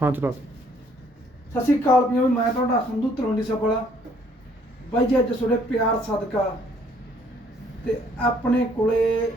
ਹਾਂ, ਚਲਾ। ਸਤਿ ਸ਼੍ਰੀ ਅਕਾਲ ਪੰਜਾਬੀ ਮੈਂ ਤੁਹਾਡਾ ਸੰਧੂ ਤਲਵੰਡੀ ਸਭਲਾ ਬਾਈ ਜੀ, ਅੱਜ ਤੁਹਾਡੇ ਪਿਆਰ ਸਦਕਾ ਤੇ ਆਪਣੇ ਕੋਲੇ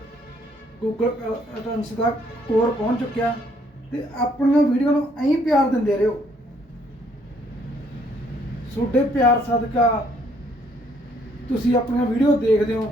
ਗੂਗਲ ਅਟੈਂਸ ਦਾ ਕੋਰ ਪਹੁੰਚ ਚੁੱਕਿਆ ਤੇ ਆਪਣੀਆਂ ਵੀਡੀਓ ਨੂੰ ਐਂ ਪਿਆਰ ਦਿੰਦੇ ਰਹੋ। ਤੁਹਾਡੇ ਪਿਆਰ ਸਦਕਾ ਤੁਸੀਂ ਆਪਣੀਆਂ ਵੀਡੀਓ ਦੇਖਦੇ ਹੋ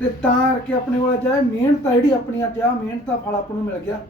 ਤੇ ਤਾਂ ਕਰਕੇ ਆਪਣੇ ਕੋਲ ਜਾਏ ਮਿਹਨਤ ਆ ਜਿਹੜੀ ਆਪਣੀ, ਅੱਜ ਆ ਮਿਹਨਤ ਦਾ ਫਲ ਆਪਾਂ ਨੂੰ ਮਿਲ ਗਿਆ।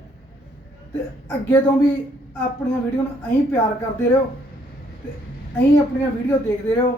ਤੇ ਅੱਗੇ ਤੋਂ ਵੀ ਆਪਣੀਆਂ ਵੀਡੀਓ ਨੂੰ ਐਂ ਪਿਆਰ ਕਰਦੇ ਰਹੋ ਤੇ ਐਂ ਆਪਣੀਆਂ ਵੀਡੀਓ ਦੇਖਦੇ ਰਹੋ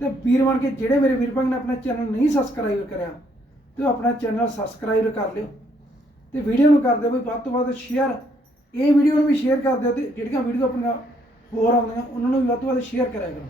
ਤੇ ਵੀਰ ਬਣ ਕੇ ਜਿਹੜੇ ਮੇਰੇ ਵੀਰ ਭੈਣ ਨੇ ਆਪਣਾ ਚੈਨਲ ਨਹੀਂ ਸਬਸਕ੍ਰਾਈਬ ਕਰਿਆ, ਤੇ ਉਹ ਆਪਣਾ ਚੈਨਲ ਸਬਸਕ੍ਰਾਈਬ ਕਰ ਲਿਓ ਤੇ ਵੀਡੀਓ ਨੂੰ ਕਰ ਦਿਓ ਵੀ ਵੱਧ ਤੋਂ ਵੱਧ ਸ਼ੇਅਰ ਇਹ ਵੀਡੀਓ ਨੂੰ ਵੀ ਸ਼ੇਅਰ ਕਰ ਦਿਓ ਤੇ ਜਿਹੜੀਆਂ ਵੀਡੀਓ ਆਪਣੀਆਂ ਹੋਰ ਆਉਂਦੀਆਂ, ਉਹਨਾਂ ਨੂੰ ਵੀ ਵੱਧ ਤੋਂ ਵੱਧ ਸ਼ੇਅਰ ਕਰਿਆ ਕਰੋ।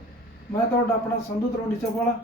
ਮੈਂ ਤੁਹਾਡਾ ਆਪਣਾ ਸੰਧੂ ਤਰੋਂਡੀ ਸਾਹਿਬ ਵਾਲਾ।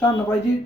ਧੰਨਵਾਦ ਜੀ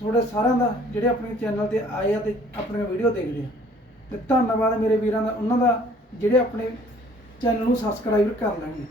ਤੁਹਾਡੇ ਸਾਰਿਆਂ ਦਾ ਜਿਹੜੇ ਆਪਣੇ ਚੈਨਲ ਤੇ ਆਏ ਆ ਤੇ ਆਪਣੀਆਂ ਵੀਡੀਓ ਦੇਖਦੇ ਆ। ਤੇ ਧੰਨਵਾਦ ਮੇਰੇ ਵੀਰਾਂ ਦਾ, ਉਹਨਾਂ ਦਾ ਜਿਹੜੇ ਆਪਣੇ ਚੈਨਲ ਨੂੰ ਸਬਸਕ੍ਰਾਈਬ ਕਰ ਲੈਣਗੇ।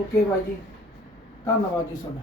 ਓਕੇ ਬਾਈ ਜੀ। ਧੰਨਵਾਦ ਜੀ ਤੁਹਾਡਾ।